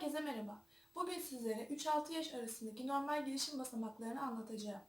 Herkese merhaba. Bugün sizlere 3-6 yaş arasındaki normal gelişim basamaklarını anlatacağım.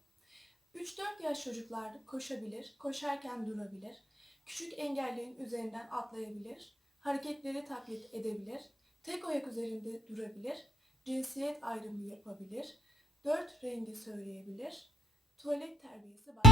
3-4 yaş çocuklar koşabilir, koşarken durabilir, küçük engellerin üzerinden atlayabilir, hareketleri taklit edebilir, tek ayak üzerinde durabilir, cinsiyet ayrımı yapabilir, 4 rengi söyleyebilir, tuvalet terbiyesi var.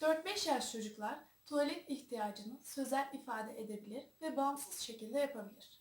4-5 yaş çocuklar tuvalet ihtiyacını sözel ifade edebilir ve bağımsız şekilde yapabilir.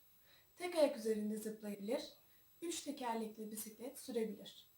Tek ayak üzerinde zıplayabilir, 3 tekerlekli bisiklet sürebilir.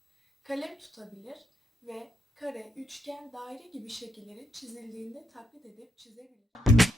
Kalem tutabilir ve kare, üçgen, daire gibi şekilleri çizildiğinde taklit edip çizebilir.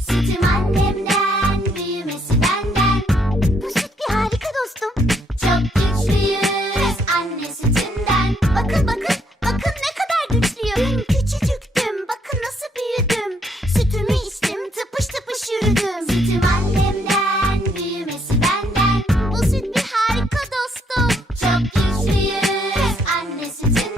Sütüm annemden, büyümesi benden.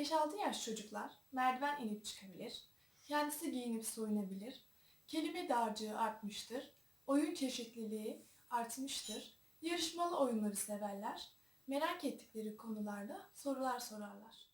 5-6 yaş çocuklar merdiven inip çıkabilir, kendisi giyinip soyunabilir, kelime dağarcığı artmıştır, oyun çeşitliliği artmıştır, yarışmalı oyunları severler, merak ettikleri konularda sorular sorarlar.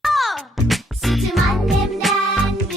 Annemden,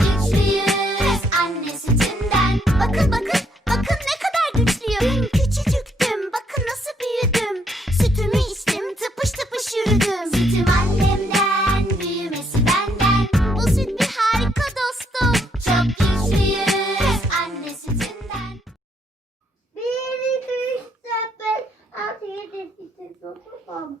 8, 9, 10.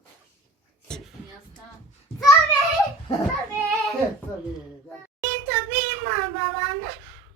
Yastığa. Tabii. Tabii. Tabii. Benim topum var babaanne.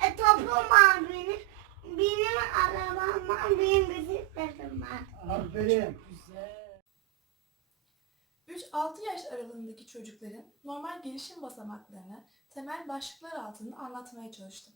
E, topum var benim. Benim arabam var. Benim bisikletim var. Aferin. Güzel. 3-6 yaş aralığındaki çocukların normal gelişim basamaklarını temel başlıklar altında anlatmaya çalıştım.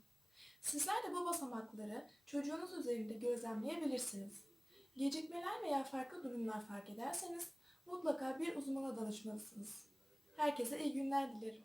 Sizler de bu basamakları çocuğunuz üzerinde gözlemleyebilirsiniz. Gecikmeler veya farklı durumlar fark ederseniz mutlaka bir uzmana danışmalısınız. Herkese iyi günler dilerim.